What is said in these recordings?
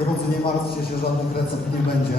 Drodzy, nie martwcie się, żadnych recept nie będzie.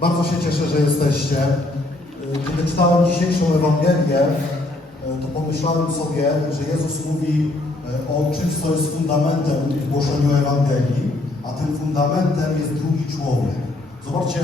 Bardzo się cieszę, że jesteście. Y, Kiedy czytałem dzisiejszą Ewangelię, y, to pomyślałem sobie, że Jezus mówi y, o czymś, co jest fundamentem w głoszeniu Ewangelii, a tym fundamentem jest drugi człowiek. Zobaczcie,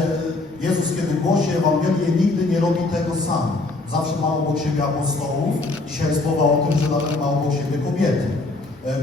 Jezus, kiedy głosi Ewangelię, nigdy nie robi tego sam. Zawsze ma obok siebie apostołów. Dzisiaj słowa o tym, że nawet ma obok siebie kobiety,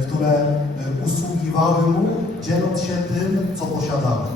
które y, usługiwały Mu, dzieląc się tym, co posiadały.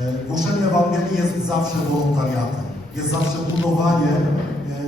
E, Głoszenie Ewangelii jest zawsze wolontariatem, jest zawsze budowaniem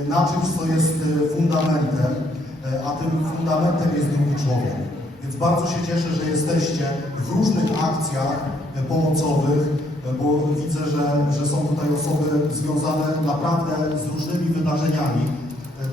e, na czymś, co jest e, fundamentem, e, a tym fundamentem jest drugi człowiek. Więc bardzo się cieszę, że jesteście w różnych akcjach e, pomocowych, e, bo widzę, że, że są tutaj osoby związane naprawdę z różnymi wydarzeniami.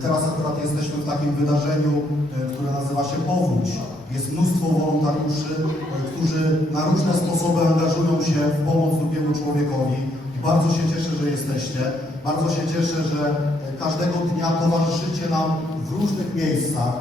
Teraz akurat jesteśmy w takim wydarzeniu, e, które nazywa się Powódź. Jest mnóstwo wolontariuszy, e, którzy na różne sposoby angażują się w pomoc drugiemu człowiekowi. I bardzo się cieszę, że jesteście. Bardzo się cieszę, że e, każdego dnia towarzyszycie nam w różnych miejscach.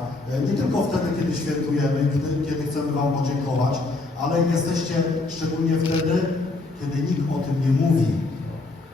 Nie tylko wtedy, kiedy świętujemy, kiedy chcemy Wam podziękować, ale jesteście szczególnie wtedy, kiedy nikt o tym nie mówi.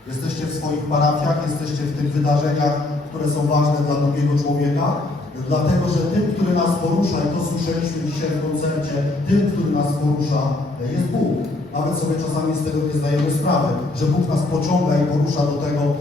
Jesteście w swoich parafiach, jesteście w tych wydarzeniach, które są ważne dla drugiego człowieka, dlatego że tym, który nas porusza, i to słyszeliśmy dzisiaj w koncercie, tym, który nas porusza, jest Bóg. Nawet sobie czasami z tego nie zdajemy sprawy, że Bóg nas pociąga i porusza do tego, e,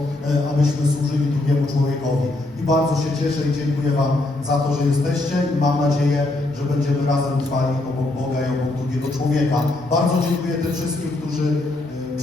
abyśmy służyli drugiemu człowiekowi. I bardzo się cieszę i dziękuję Wam za to, że jesteście i mam nadzieję, że będziemy razem trwali obok Boga i obok drugiego człowieka. Bardzo dziękuję tym wszystkim, którzy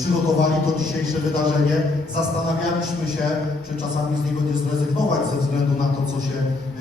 przygotowali to dzisiejsze wydarzenie. Zastanawialiśmy się, czy czasami z niego nie zrezygnować ze względu na to, co się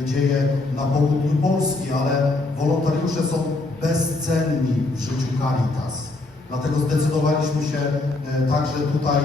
dzieje na południu Polski, ale wolontariusze są bezcenni w życiu Caritas. Dlatego zdecydowaliśmy się e, także tutaj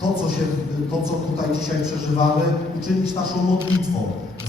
to co, się, to, co tutaj dzisiaj przeżywamy, uczynić naszą modlitwą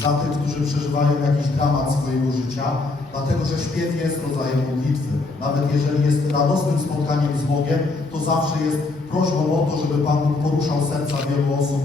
za tych, którzy przeżywają jakiś dramat swojego życia, dlatego że śpiew jest rodzajem modlitwy. Nawet jeżeli jest radosnym spotkaniem z Bogiem, to zawsze jest prośbą o to, żeby Pan poruszał serca wielu osób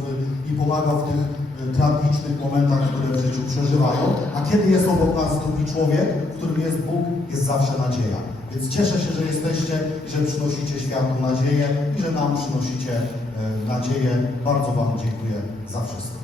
i pomagał w tych y, tragicznych momentach, które w życiu przeżywają. A kiedy jest obok nas drugi człowiek, którym jest Bóg, jest zawsze nadzieja. Więc cieszę się, że jesteście, że przynosicie światu nadzieję i że nam przynosicie e, nadzieję. Bardzo Wam dziękuję za wszystko.